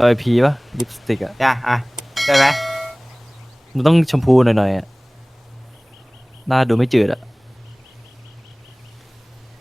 เออพีป่ะลิปสติกอะจ้ะอะได้ไหมมันต้องชมพูหน่อยๆอะหน้าดูไม่จืดอะ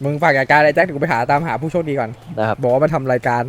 มึงฝากรายการไอ้แจ็คเดี๋ยวกูไปหาตามหาผู้โชคดีก่อน นะครับ บอกว่ามาทำรายการ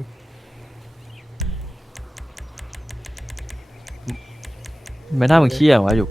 ไม่น่ามึงเขี้ยงวะอยู่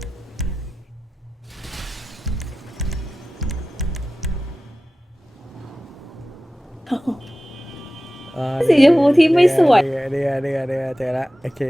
สีชมพูที่ไม่สวย เดี๋ยวเดี๋ยวเดี๋ยวเดี๋ยวเจอแล้วโอเค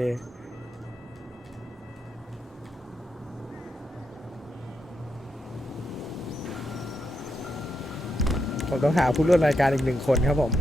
ผมต้องหาผู้ร่วมรายการอีกหนึ่งคนครับผม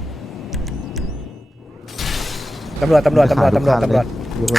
ตำรวจตำรวจตำรวจตำรวจตำรวจ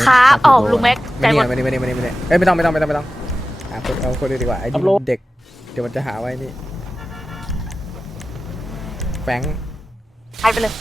ครับออกลุงแม็กใจไม่หมเนี่ดยไม่เนี่ยไม่เนี่ยไม่เนี่ยไม่เนี่ยเอ้ยไม่ต้องไม่ต้องไม่ต้องไม่ต้องหาคนเอาคนอื่นดีกว่าไอ้นี่ตำรวจเด็ก เดี๋ยวมันจะหาไว้นี่แฟรงค์ไปไปเลย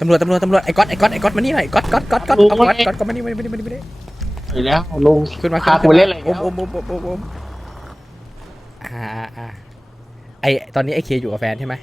ตำรวจตำรวจตำรวจไอ้ก๊อตไอ้ก๊อตไอ้ก๊อตมานี่หน่อยก๊อตก๊อตก๊อตก๊อตเอาก๊อตก๊อตก๊อตมานี่มานี่มานี่มานี่มานี่เห็นแล้วลุงขึ้นมาพากูไปเล่นอะไรออีกมแล้วอมอมอมอมอมอ่าอ่าอ่าไอตอนนี้ไอเคอยู่กับแฟนใช่ไหม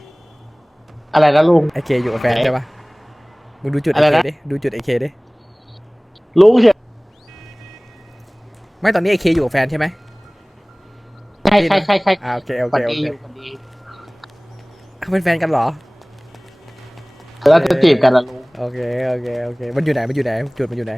อะไรนะลุงไอเคอยู่กับแฟนใช่ปะมึงดูจุดไออะไรเคนะดิดูจุดไอเคดิลุงเฉยไม่ตอนนี้ไอเคอยู่กับแฟนใช่ไหมใครใครใครใครอ่าโอเคโอปัเคนโอดีเคอยู่ปันดีเขาเป็นแฟนกันเหรอ แล้วจะจีบกันละลุงโอเคโอเคโอเคมันอยู่ไหนมันอยู่ไหนจุดมันอยู่ไหน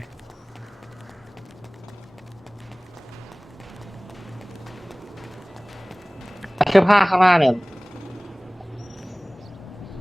เสื้อผ้าข้างหน้าเนี่ย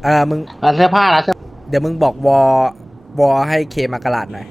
เออมึงร้านเสื้อผ้าร้านเสื้อเดี๋ยวมึงบอกวอวอให้เคมากระลาดหน่อย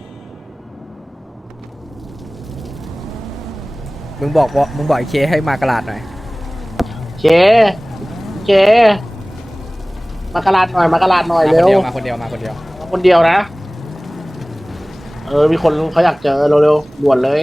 มึงบอกวอมึงบอกไอเคให้มากระลาดหน่อย เจเจ มากระลาดหน่อยมากระลาดหน่อยมาเร็คนวเดียวมาคนเดียวมาคนเดียวมาคนเดียวนะ เออ มีคนเขาอยากเจอเร็วๆด่วนเลย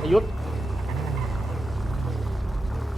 ประยุทธ์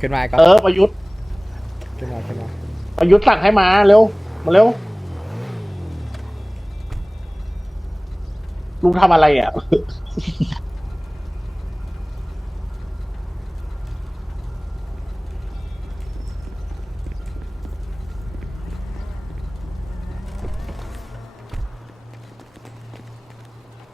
ขึ้นมาไอ้ก๊อตเออประยุทธ์ขึ้นมาขึ้นมาประยุทธ์สั่งให้มาเร็วมาเร็ว ลุงทำอะไรอะ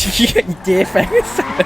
เชี่ยอีเจแฟงสัตว์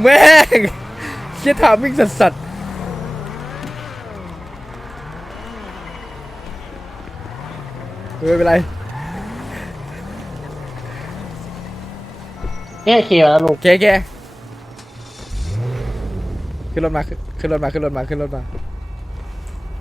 แม่งเชี่ยทามิ่งสัสสัสๆ ไม่เป็นไรเอ๊ะเคลียร์แล้วลุงโอเคโอเคขึ้นรถมาขึ้นขึ้นรถมาขึ้นรถมาขึ้นรถมา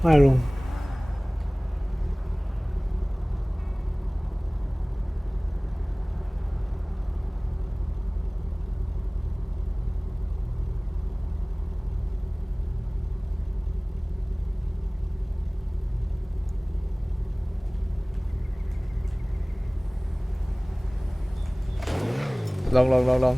ไม่ลุง ลงลงลงลง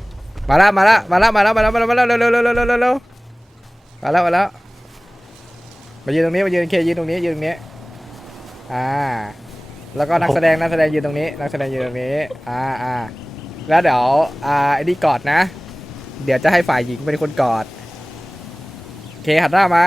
มาแล้วมาแล้วมาแล้วมาแล้วมาแล้วมาแล้วมาแล้วเร็วเร็วเร็วเร็วเร็วเร็วเร็วมาแล้วมาแล้วมายืนตรงนี้มายืนเคยืนตรงนี้ยืนตรงนี้อ่า แล้วก็นักแสดงนักแสดงยืนตรงนี้ นักแสดงยืนตรงนี้อ่าอ่าแล้วเดี๋ยวอ่าไอ้นี่กอดนะ เดี๋ยวจะให้ฝ่ายหญิงเป็นคนกอดเคหันหน้ามา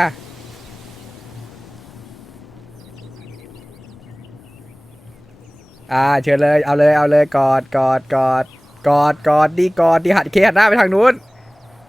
อ่าเชิญเลยเอาเลยเอาเลยกอดกอดกอด กอดกอดดีกอดดีหัดเคหันหน้าไปทางนู้น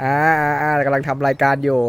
อ่าอ่าอ่ากำลังทำรายการอยู่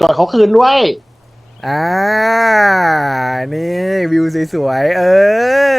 กอดเขาคืนด้วย อ่านี่วิวสวยๆเอ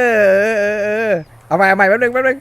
อเออเออเออเอาใหม่เอาใหม่แป๊บนึงแป๊บนึง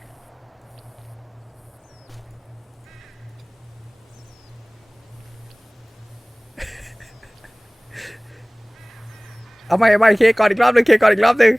เอาใหม่เอาใหม่เคก่อนอีกรอบหนึงเคก่อนอีกรอบหนึง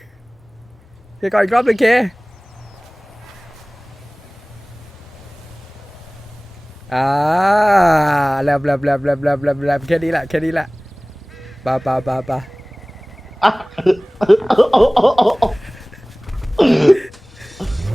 เคก่อนอีกรอบหนึงเค อ่าแลบแลบแลบแลบแลบแลบแลบแค่นี้แหละแค่นี้แหละปาปาปาปาอะ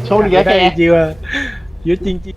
โชคดีนะแกจริงว่ะยุดจริงจริง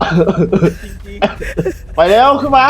ไปเร็วขึ้นมา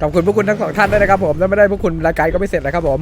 ขอบคุณพวกคุณทั้งสองท่านด้วยนะครับผมถ้าไม่ได้พวกคุณรายการก็ไม่เสร็จนะครับผม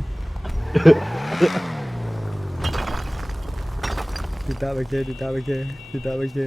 ติดตามไปเคติดตามไปเคติดตามไปเค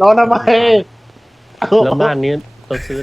ร้อนทำไมแล้วบ้านนี้ต้องซื้อ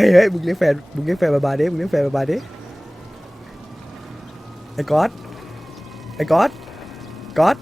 ฮ้ยเฮ้ยมึงเลี้ยงแฟนมึงเลี้ยงแฟนมาบาดิมึงเลี้ยงแฟนมาบาดิไอ้ก๊อตไอ้ก๊อตก๊อต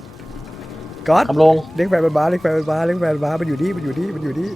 ก๊อตคำลงเลี้ยงแฟนมาบาเลี้ยงแฟนมาบาเลี้ยงแฟนมาบามันอยู่นี่มันอยู่นี่มันอยู่นี่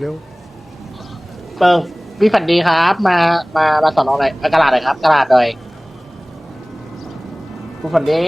เร็วเปิงพี่ฝันดีครับ มามามาสอนอหน่อยเอากระดาษหน่อยครับกระดาษหน่อยพี่ฝันดี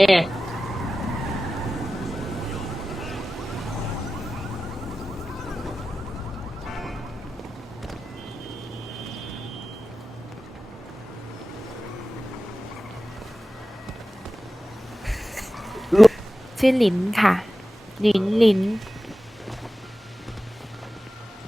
ชื่อหลินค่ะหลินหลิน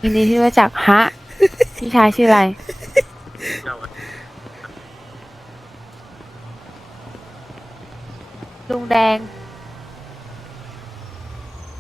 ยินดีที่รู้จักฮะ พี่ชายชื่ออะไร ลุงแดง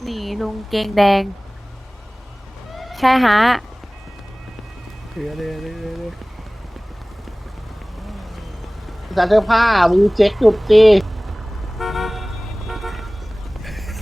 นี่ลุงเกงแดง ใช่ฮะๆเร็วเร็วเร็วเร็วเร็วจานเสื้อผ้ามึงเช็คจุดจี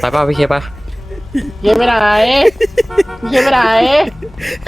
ไปป่ะพี่เคป่ะเคไปไหนพี่เกไปไหน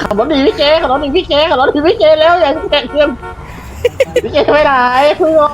ขับรถหนีพี่เจขับรถหนีพี่เจขับรถหนีพี่เจแล้วอย่าแข่เพื่อนพี่เจไปไหนเพื่อน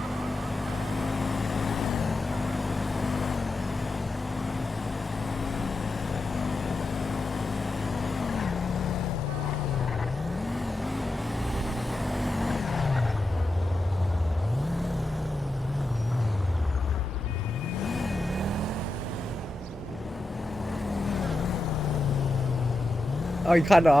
เอาอีกคันเหรอ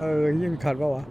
เออยี่มีคันปะวะ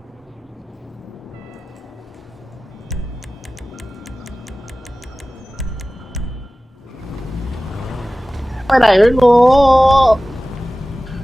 ไปไหนไม่รู้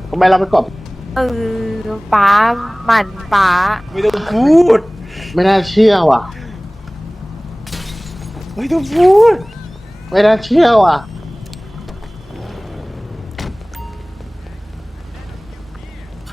ทำไมเราไปกดเออป้าหมันป้าไม่ต้องพูด ไม่น่าเชื่อว่ะ ไม่ต้องพูด ไม่น่าเชื่อว่ะ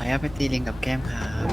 ออนุญาตไปตีลิงกับแก้มครับ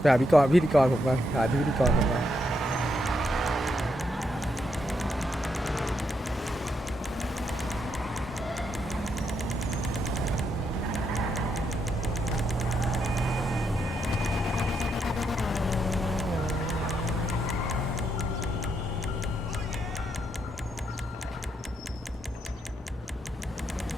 ไปหาพิธีกรพิธีกรผมมาหาที่พิธีกรผมมา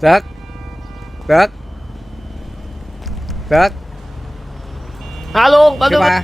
เซิร์กเซิร์กเซิร์กฮัลโหลแป๊บนึขึ้งนมา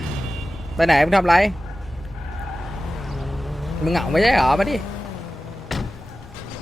ไปไหนมึงทำไรมึงเหงาไม่ใช่เหรอมาดิ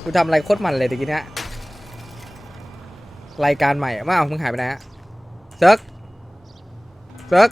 กูทำอะไรโคตรมันเลยตะกี้เนี้ยรายการใหม่อะมาเอามึงหายไปไหนฮะเซิร์กเซิร์ก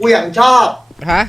กูอย่างชอบ ฮะ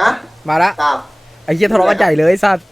ฮะมาละ ตามไอ้เหี้ยทะเลาะกันใหญ่เลยไอ้สัตว์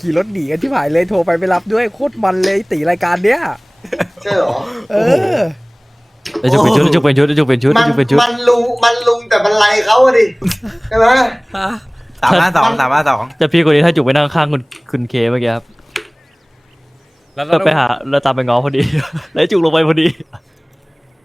ขี่รถหนีกันที่ผายเลยโทรไปไม่รับด้วยโคตรมันเลยตีรายการเนี้ย ใช่เหรอ เออไอ้จุกเป็นชุดไอ้จุกเป็นชุดไอ้จุกเป็นชุดมัไอ้จุกเป็นชุด มันลุงมันลุงแต่มันไล่เขาอะดิ ใช่ไหม สามห้าสองสามห้าสองแต่พี่คนนี้ถ้าจุกไปนั่งข้างคุณคุณเคเมื่อกี้ครับ แล้วก็ไปหาแล้วตามไปง้อพอดี แล้วไอ้จุกลงไปพอดี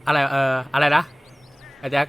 อะไรเอออะไรนะไอ้แจ็ค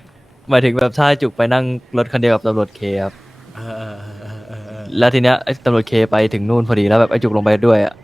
หมายถึงแบบถ้าไอ้จุกไปนั่งรถคันเดียวกับตำรวจเคครับเออเออเออเออเออเออแล้วทีเนี้ยไอ้ตำรวจเคไปถึงนู่นพอดีแล้วแบบไอ้จุกลงไปด้วยอะ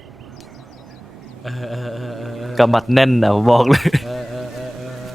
เออเออเออเออกำมัดแน่นอะผมบอกเลย เออเออเออเออ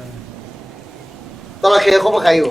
ตอนเราเคคบกับใครอยู่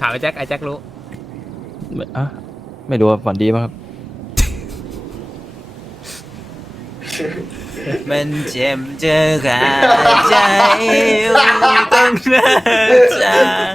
ถามไอ้แจ็คไอ้แจ็ครู้อะไม่รู้ว่าฝันดีมั้งครับ มันเจ็บเจอขาใจต้องเลิกจาก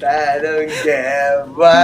แต่ต้องเก็บไว้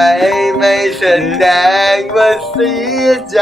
ไม่แสดงว่าเสียใจ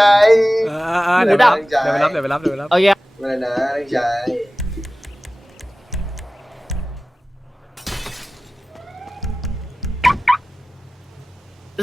ออเออเดี๋ยวไปรับเดี๋ยวไปรับเดี๋ยวไปรับเดี๋ยวไปรับโอเคไม่นะตั้งใจ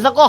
สักก็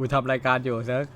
กูทำรายการอยู่เซิร์ก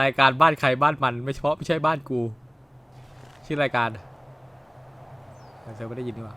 รายการบ้านใครบ้านมันไม่เฉพาะไม่ใช่บ้านกู ชื่อรายการเซิร์กไม่ได้ยินดีกว่า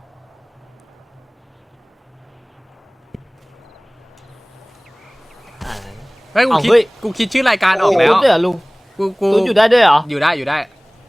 เฮ้ยกูเอาคิดเฮ้ย กูคิดชื่อรายการออกแล้วรู้ด้วยเหรอลุงกูกูรู้อยู่ได้ด้วยเหรอ อยู่ได้อยู่ได้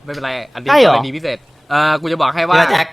ไม่เป็นไร อันนี้ได้เหรอ กรณีพิเศษเอ่อกูจะบอกให้ว่าเรือแจ็ค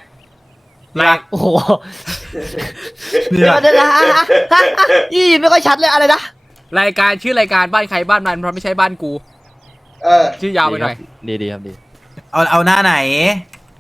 รายโอ้โหเรือเดี๋ยวเดี๋ยวนะฮะฮะฮะยี่ไม่ค่อยชัดเลยอะไรนะรายการชื่อรายการบ้านใครบ้านมันเพราะไม่ใช่บ้านกู เออชื่อยาวไปหน่อยดีดีครับดีเอาเอาหน้าไหน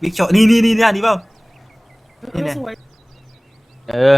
บิ๊กโชนี่นี่นี่หน้านี้เปล่านี่เนี่ยเออ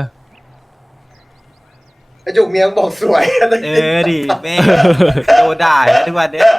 ไอจุกเมียงบอกสวยเออดิแม่งโดนด่าแล้วทุกวันเนี้ย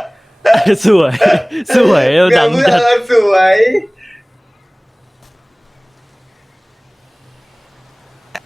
สวย สวยดังเมียจัดเออสวย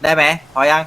ได้ไหมพอยัง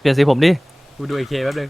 เปลี่ยนสีผมดิกูดูไอเคแป๊บนึง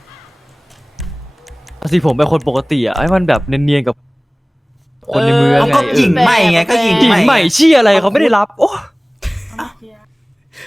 เอาสีผมเป็นคนปกติอะให้มันแบบเนียนๆกับ คนในเมืองเอาไงก็หญิงใหม่ไงก็หญิงหญิงใหม่ชี้อะไรเขาไม่ได้รับโอ้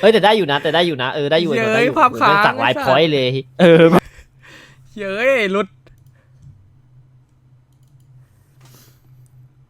เฮ้ยแต่ได้อยู่นะ แต่ได้อยู่นะเออได้อยู่เย้ยได้อยู่ภาพค้างเป็นสักลายพอยต์เลย เออเย้ยหลุด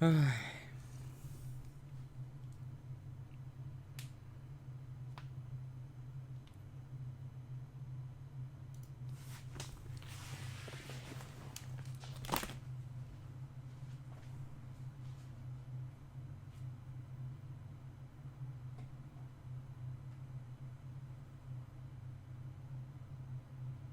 เฮ้ย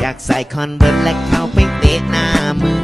อยากใส่คอนเวิร์ตและเข้าไปเตะหน้ามึง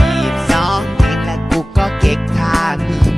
ยีบสองทีและกูก็เก๊กท่าหนึ่ง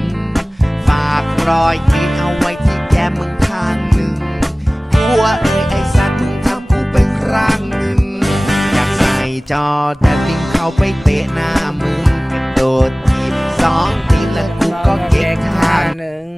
ฝากรอยตีนเอาไว้ที่แก้มมึงข้างหนึ่งกลัวเอ้ยไอ้สัตว์มึงทำกูไปครั้งหนึ่งอยากใส่จอแต่ลิงเข้าไปเตะหน้ามึงกระโดดทีบสองทีและกูก็เก๊กท่าหนึ่ง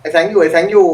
ไอแสงอยู่ไอแสงอยู่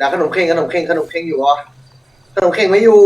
ด่าขนมเค้งขนมเค้งขนมเค้งอยู่เหรอขนมเค้งไม่อยู่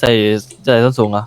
ใส่ใส่ส้นสูงเหรอะ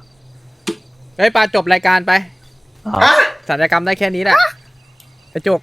เฮ้ยปาจบรายการไปฮะ สัญญกรรมได้แค่นี้แหละไอ้จุก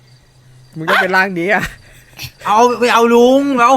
มึงก็เป็นร่างนี้อะ เอาไปเอาลุงเอา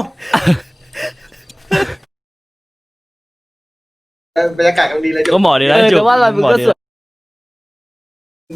เออบรรยากาศกำลังดีเลยจุก็กเหมาะดีเอนะอจุ๊แต่ว่าเรามึงก็สวย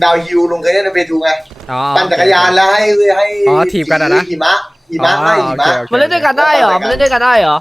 ดาวฮิวลงเคยเล่นในเฟซบุ๊กไงอ๋อ ปั่นจักรยานแล้วให้ให้อ๋อถีบกันอะนะ หิมะหิมะไม่หิมะอ๋อโอคโอคมันเล่นด้วยกันได้เหรอ มันเล่นด้วยกันได้เหรอ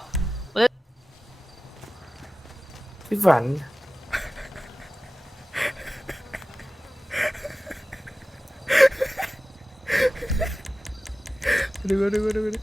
พี่ฝัน ดูดูดูดู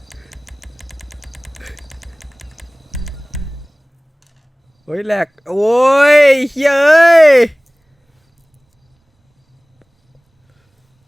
โอ้ยแหลกโอ้ยเฮ้ยเอ้ย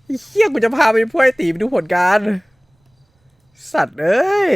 ไอ้เฮียกูจะพาไปพ่วยตีไปดูผลการ สัตว์เอ้ย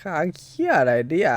ค้างเคี้ยอะไรเนี่ย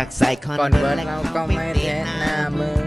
ากใส่คอนก่อนเวิร์ตดเราก็ไม่เทหน้ามึงง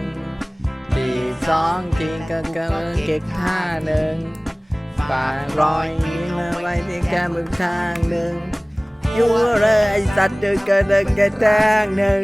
ทีสองทีก็ก็เก็กท่าหนึ่งฝากรอยยิ้มเอาไว้ที่แก้มมึงข้างหนึ่งยั่วเลยไอสัตว์เดินกระเดินกระแทงหนึ่ง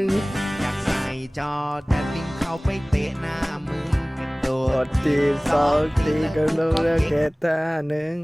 อยากใส่จอแต่ลิงเข้าไปเตะหน้ามึงกระโดดทีสองทีก็ต้องเลือกแค่ท่าหนึ่ง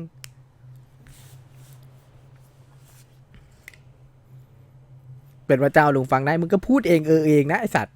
เป็นพระเจ้าลุงฟังได้มึงก็พูดเองเออเองนะไอสัตว์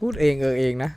พูดเองเออเองนะ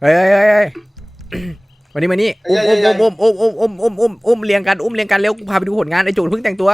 เฮ้ยเฮ้ยเฮ้ยวันนี้มานี่อุ้มอุ้มอุ้มอุ้มอุ้มอุ้มอุ้มอุ้มอุ้มเรียงกันอุ้มเรียงกันเร็วกูพาไปดูผลงานไอจูนเพิ่งแต่งตัว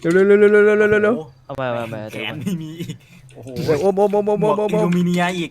เร็วเร็วเร็วเร็วเร็วเร็วเร็วเร็วเอามามามาแขเดี๋ยวนไม่มีอีกโอ้โหเดี๋ยวอุ้มอุ้มอุ้มอุ้มหมอุ้วมกอุ้มอิอุ้ลูมมิเนียอีก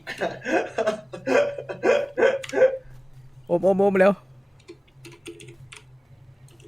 อุ้มอุ้มอุ้มเร็ว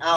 เอา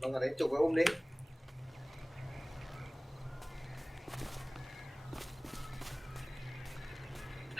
ลงกันเลยจุกไว้อุ้มดิ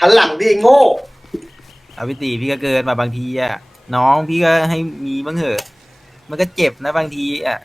หันหลังดิไอ้โง่ เอาพี่ตีพี่ก็เกินมาบางทีอะ น้องพี่ก็ให้มีบ้างเหอะ มันก็เจ็บนะบางทีอะ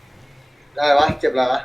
ได้วะเจ็บอะไรวะ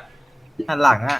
หันหลังอะ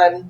anh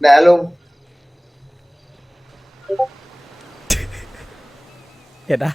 đã luôn. เห็นนะ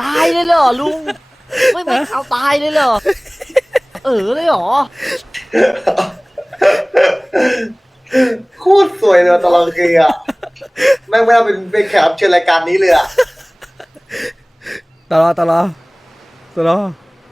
ตายเลยเหรอลุง ไม่ไม่เอาตายเลยเหรอ เออเลยเหรอ โคตรสวยเลยตลอดเกียร์แม่งไม่เอาเป็นเป็นแขกรับเชิญรายการนี้เลยอะตลอดตลอดตลอด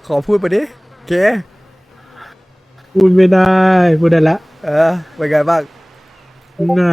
ขอพูดไปดิ เค พูดไม่ได้ พูดได้ละ เออเป็นไงบ้างน่า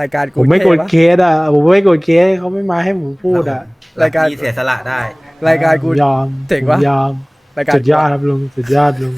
รายการกูผมไม่กดท่ปะเคสอะ ผมไม่กดเคสเขาไม่มาให้ผมพูดอะ รายการพี่เสียสละได้ รายการกูผมยอมเจ๋งผมวะยอมรายการสุดยอดครับลุงสุดยอดลุง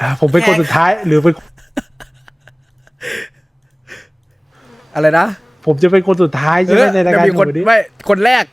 อะผมเป็นคนสุดท้ายหรือเป็นอะไรนะผมจะเป็นคนสุดท้ายใช่ไหมในรายการจะมีคนหนูนี้ไม่คนแรก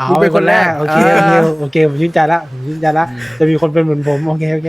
อ๋อมึงเป็นคนแรกโอเคโอเคอ่าโอเคผมชื่นใจละผมชื่นใจละอืมจะมีคนเป็นเหมือนผมโอเคโอเค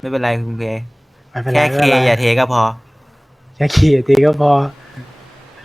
ไม่เป็นไรคุณเค ไม่เป็นไรแค่เคไม่ป็นไรอย่าเทก็พอ แค่ขี่ตีก็พอ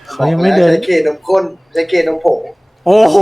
เขายังไม่เดิน ใช้เคนมข้นใช้เคนมผงโอ้โห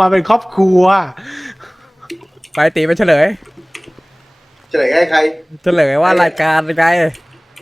มาเป็นครอบครัว ไปตีไปเฉลย เฉลยให้ใคร เฉลยว่ารายการไง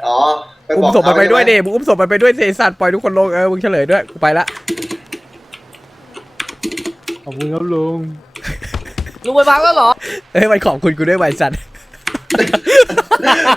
อ๋อไปอุ้บมอกศพมันไปด้วยเขาดิใช่หมึงอุ้มศพมันไปด้วยเสียสัตว์ปล่อยทุกคนลงเออมึงเฉลยด้วยกูไปละขอบคุณครับลุงลุงไปพักแล้วเหรอเอ้ยมันขอบคุณกูด้วยไวะไอ้สัตว์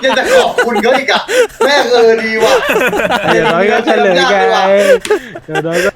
ยังจะขอบคุณเขาอีกอะแม่งเออดีว่ะเดี๋ยวน้อยก็เฉลยไงเดี๋ยวน้อยก็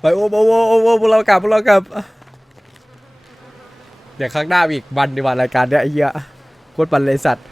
ไปโอ้โอ้โอ้โอ้โอ้พวกเรากลับพวกเรากลับ เดี๋ยวข้างหน้ามีอีกวันดีกว่ารายการเนี้ยไอ้เหี้ยโคตรบันเลยสัตว์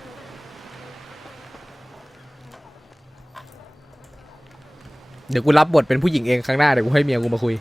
เดี๋ยวกูรับบทเป็นผู้หญิงเองข้างหน้าเดี๋ยวกูให้เมียกูมาคุย